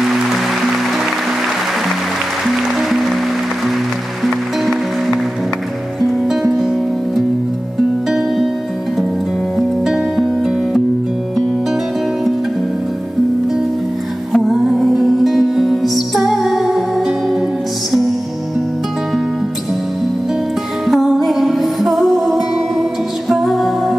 Bye.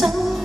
성